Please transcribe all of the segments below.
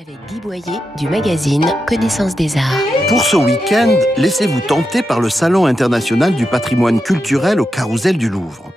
avec Guy Boyer du magazine Connaissance des Arts. Pour ce week-end, laissez-vous tenter par le Salon international du patrimoine culturel au Carrousel du Louvre.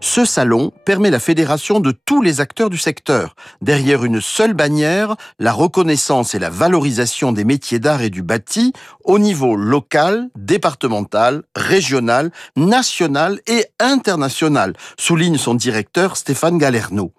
Ce salon permet la fédération de tous les acteurs du secteur, derrière une seule bannière, la reconnaissance et la valorisation des métiers d'art et du bâti au niveau local, départemental, régional, national et international, souligne son directeur Stéphane Galerno.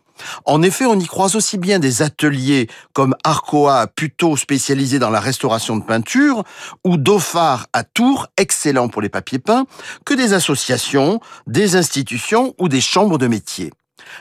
En effet, on y croise aussi bien des ateliers comme Arcoa Puto spécialisé dans la restauration de peinture ou Dauphard à Tours, excellent pour les papiers peints, que des associations, des institutions ou des chambres de métiers.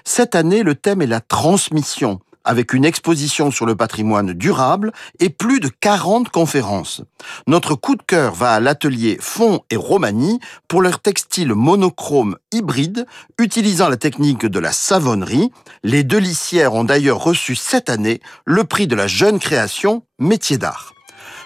Cette année, le thème est la transmission avec une exposition sur le patrimoine durable et plus de 40 conférences. Notre coup de cœur va à l'atelier Fond et Romani pour leur textile monochrome hybride utilisant la technique de la savonnerie. Les deux lissières ont d'ailleurs reçu cette année le prix de la jeune création métier d'art.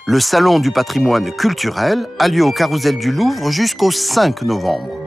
Le Salon du patrimoine culturel a lieu au Carrousel du Louvre jusqu'au 5 novembre.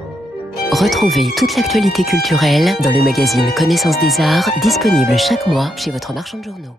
Retrouvez toute l'actualité culturelle dans le magazine Connaissance des Arts, disponible chaque mois chez votre marchand de journaux.